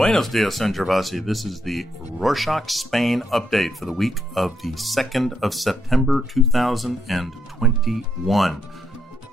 Buenos dias, Gervasi. This is the Rorschach Spain update for the week of the 2nd of September 2021.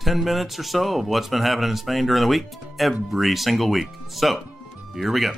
10 minutes or so of what's been happening in Spain during the week, every single week. So, here we go.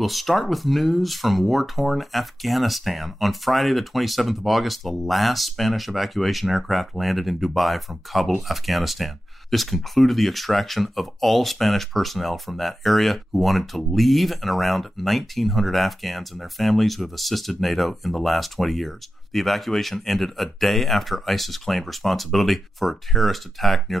We'll start with news from war torn Afghanistan. On Friday, the 27th of August, the last Spanish evacuation aircraft landed in Dubai from Kabul, Afghanistan. This concluded the extraction of all Spanish personnel from that area who wanted to leave and around 1,900 Afghans and their families who have assisted NATO in the last 20 years. The evacuation ended a day after ISIS claimed responsibility for a terrorist attack near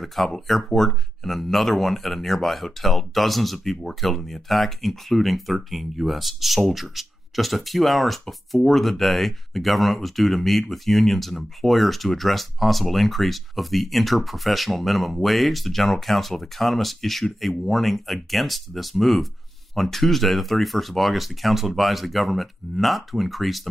the Kabul airport and another one at a nearby hotel. Dozens of people were killed in the attack, including 13 U.S. soldiers. Just a few hours before the day the government was due to meet with unions and employers to address the possible increase of the interprofessional minimum wage, the General Council of Economists issued a warning against this move. On Tuesday, the 31st of August, the council advised the government not to increase the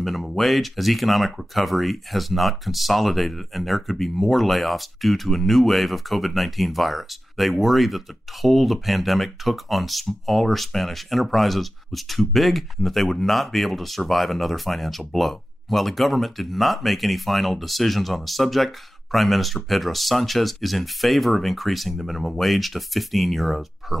minimum wage as economic recovery has not consolidated and there could be more layoffs due to a new wave of COVID 19 virus. They worry that the toll the pandemic took on smaller Spanish enterprises was too big and that they would not be able to survive another financial blow. While the government did not make any final decisions on the subject, Prime Minister Pedro Sanchez is in favor of increasing the minimum wage to 15 euros per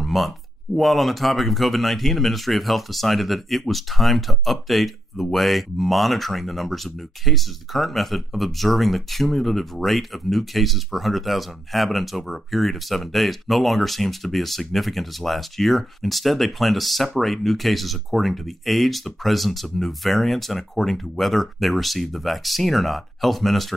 month. While on the topic of COVID 19, the Ministry of Health decided that it was time to update the way monitoring the numbers of new cases. The current method of observing the cumulative rate of new cases per 100,000 inhabitants over a period of seven days no longer seems to be as significant as last year. Instead, they plan to separate new cases according to the age, the presence of new variants, and according to whether they received the vaccine or not. Health Minister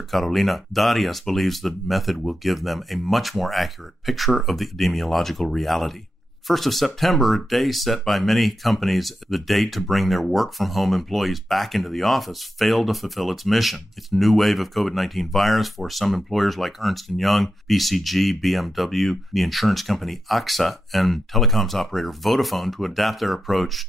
Carolina Darias believes the method will give them a much more accurate picture of the epidemiological reality. 1st of September, a day set by many companies, the date to bring their work from home employees back into the office, failed to fulfill its mission. Its new wave of COVID-19 virus forced some employers like Ernst & Young, BCG, BMW, the insurance company AXA, and telecoms operator Vodafone to adapt their approach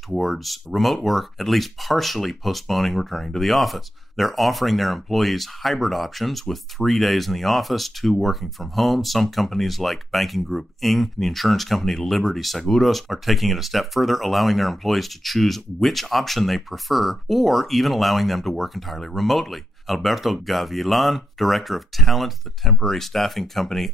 towards remote work, at least partially postponing returning to the office. They're offering their employees hybrid options with three days in the office, two working from home. Some companies like banking group Ing and the insurance company Liberty Seguros are taking it a step further, allowing their employees to choose which option they prefer or even allowing them to work entirely remotely. Alberto Gavilan, director of talent at the temporary staffing company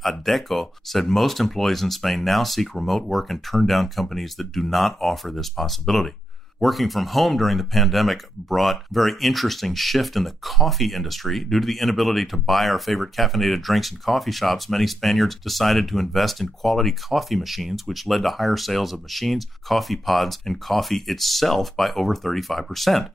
Adecco, said most employees in Spain now seek remote work and turn down companies that do not offer this possibility working from home during the pandemic brought very interesting shift in the coffee industry. Due to the inability to buy our favorite caffeinated drinks in coffee shops, many Spaniards decided to invest in quality coffee machines, which led to higher sales of machines, coffee pods, and coffee itself by over 35%.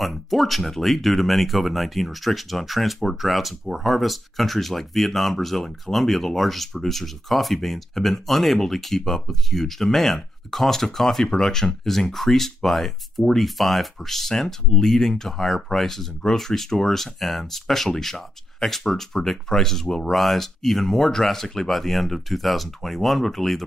Unfortunately, due to many COVID 19 restrictions on transport, droughts, and poor harvests, countries like Vietnam, Brazil, and Colombia, the largest producers of coffee beans, have been unable to keep up with huge demand. The cost of coffee production is increased by 45%, leading to higher prices in grocery stores and specialty shops. Experts predict prices will rise even more drastically by the end of 2021, but believe the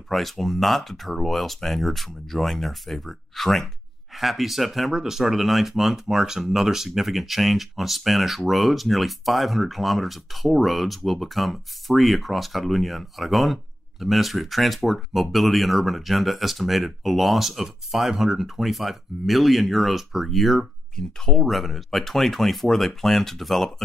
price will not deter loyal Spaniards from enjoying their favorite drink. Happy September. The start of the ninth month marks another significant change on Spanish roads. Nearly 500 kilometers of toll roads will become free across Catalonia and Aragon. The Ministry of Transport, Mobility and Urban Agenda estimated a loss of 525 million euros per year in toll revenues. By 2024, they plan to develop a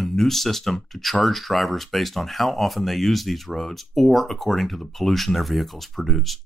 new system to charge drivers based on how often they use these roads or according to the pollution their vehicles produce.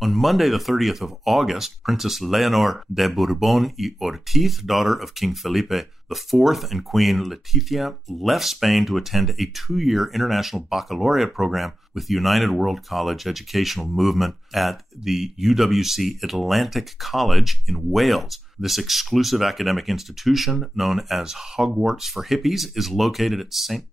On Monday, the 30th of August, Princess Leonor de Bourbon y Ortiz, daughter of King Felipe IV and Queen Letizia, left Spain to attend a two year international baccalaureate program with the United World College Educational Movement at the UWC Atlantic College in Wales. This exclusive academic institution, known as Hogwarts for Hippies, is located at St.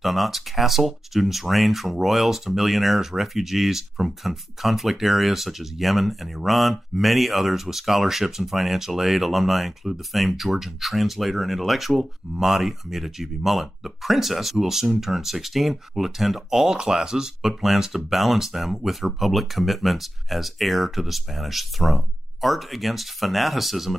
Donat's Castle. Students range from royals to millionaires, refugees from conf- conflict areas such as Yemen and Iran. Many others with scholarships and financial aid. Alumni include the famed Georgian translator and intellectual Mari Amita G.B. Mullen. The princess, who will soon turn 16, will attend all classes but plans to balance them with her public commitments as heir to the Spanish throne. Art Against Fanaticism, a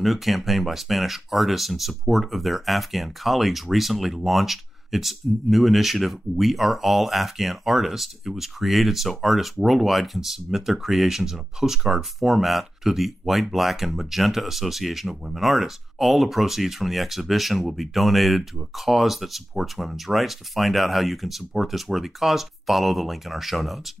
new campaign by Spanish artists in support of their Afghan colleagues, recently launched its new initiative, We Are All Afghan Artists. It was created so artists worldwide can submit their creations in a postcard format to the White, Black, and Magenta Association of Women Artists. All the proceeds from the exhibition will be donated to a cause that supports women's rights. To find out how you can support this worthy cause, follow the link in our show notes.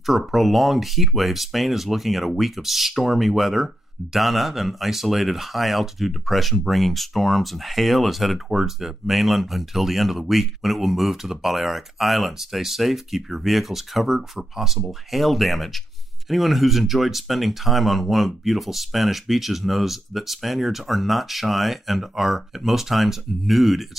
For a prolonged heat wave, Spain is looking at a week of stormy weather. Dana, an isolated high altitude depression bringing storms and hail, is headed towards the mainland until the end of the week when it will move to the Balearic Islands. Stay safe, keep your vehicles covered for possible hail damage. Anyone who's enjoyed spending time on one of the beautiful Spanish beaches knows that Spaniards are not shy and are at most times nude. It's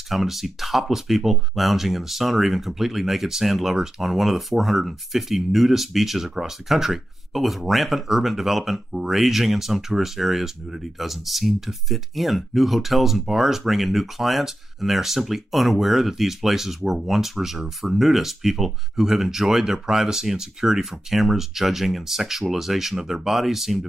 common to see topless people lounging in the sun or even completely naked sand lovers on one of the 450 nudist beaches across the country. But with rampant urban development raging in some tourist areas, nudity doesn't seem to fit in. New hotels and bars bring in new clients, and they are simply unaware that these places were once reserved for nudists, people who have enjoyed their privacy and security from cameras, judging, and sexualization of their bodies seem to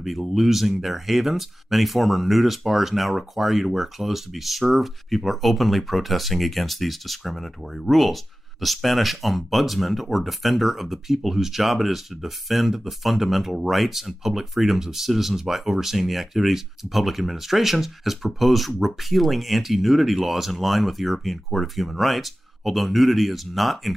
be losing their havens. Many former nudist bars now require you to wear clothes to be served. People are openly protesting against these discriminatory rules the Spanish ombudsman or defender of the people whose job it is to defend the fundamental rights and public freedoms of citizens by overseeing the activities of public administrations, has proposed repealing anti nudity laws in line with the European Court of Human Rights. Although nudity is not in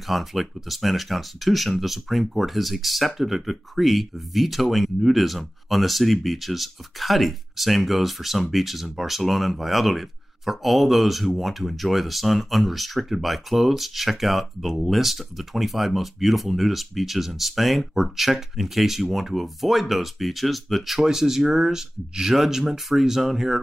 conflict with the Spanish Constitution, the Supreme Court has accepted a decree vetoing nudism on the city beaches of Cadiz. Same goes for some beaches in Barcelona and Valladolid. For all those who want to enjoy the sun unrestricted by clothes, check out the list of the 25 most beautiful nudist beaches in Spain, or check in case you want to avoid those beaches. The choice is yours. Judgment free zone here at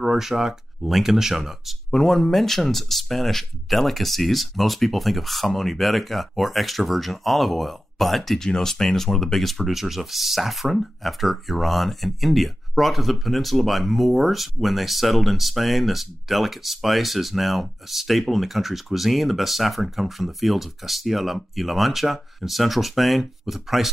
Rorschach. Link in the show notes. When one mentions Spanish delicacies, most people think of jamon iberica or extra virgin olive oil. But did you know Spain is one of the biggest producers of saffron after Iran and India? Brought to the peninsula by Moors when they settled in Spain, this delicate spice is now a staple in the country's cuisine. The best saffron comes from the fields of Castilla y La Mancha in central Spain, with a price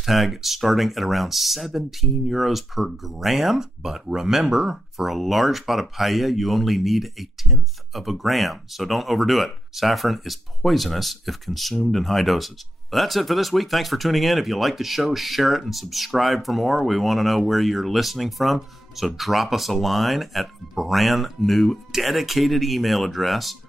tag starting at around 17 euros per gram. But remember, for a large pot of paella, you only need a tenth of a gram, so don't overdo it. Saffron is poisonous if consumed in high doses. That's it for this week. Thanks for tuning in. If you like the show, share it and subscribe for more. We want to know where you're listening from. So drop us a line at brand new dedicated email address,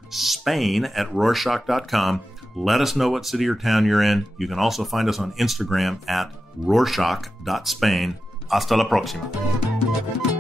spain at rorschach.com. Let us know what city or town you're in. You can also find us on Instagram at rorschach.spain. Hasta la próxima.